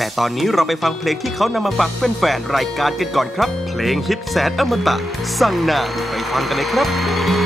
แต่ตอนนี้เราไปฟังเพลงที่เขานำมาฝากแฟนๆรายการกันก่อนครับ เพลงฮิตแสนอมตะ สั่งนาไปฟังกันเลยครับ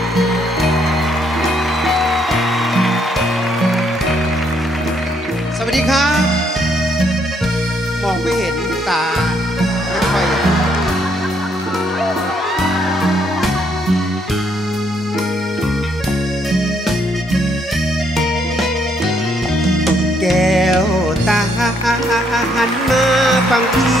หันมาฟังพี่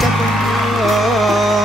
จะบอ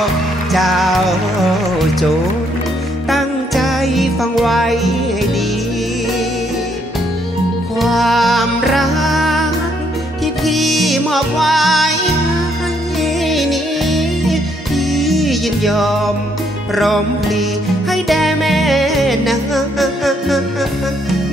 กเจ้าโจรตั้งใจฟังไว้ให้ดี ความรักที่พี่มอบไว้ให้นี้พี่ยินยอมพร้อมพลีให้แด่แม่นะ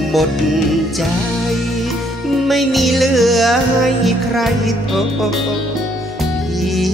หมดใจไม่มีเหลือ ให้ใครโทพี่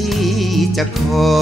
จะขอ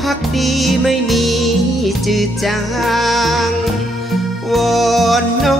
พักดีไม่มีจืดจางวอนน้อ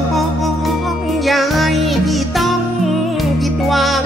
งยาให้พี่ต้องผิดหวัง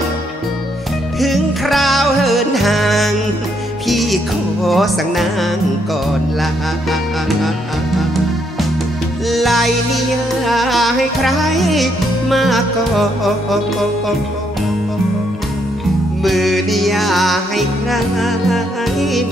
ถึงคราวเหินห่าง พี่ขอสั่งนางก่อนลาไล่เลียให้ใครมาก่อน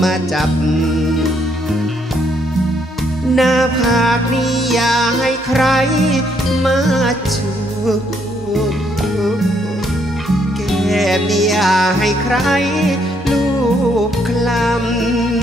มาจับ หน้าผากนี้อย่าให้ใครมาชูแก้มนี่อย่าให้ใครลูบคล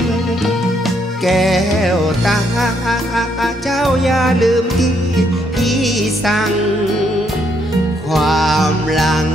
ำแก้วตาเจ้าอย่าลืมที่พี่สั่ง ความหลัง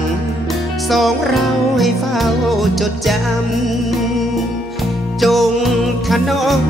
สองเราให้เฝ้า จดจำ จงถนอม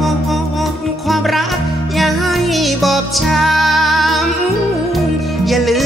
ความรัก อย่าให้บอบช้ำ อย่าลื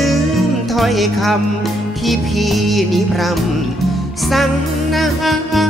มถ้อยคำที่พี่นิพรำสั่งนา